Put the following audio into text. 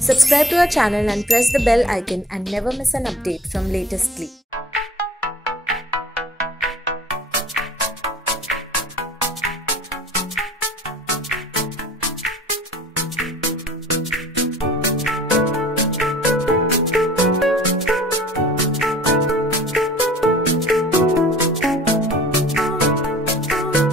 Subscribe to our channel and press the bell icon and never miss an update from latest Glee.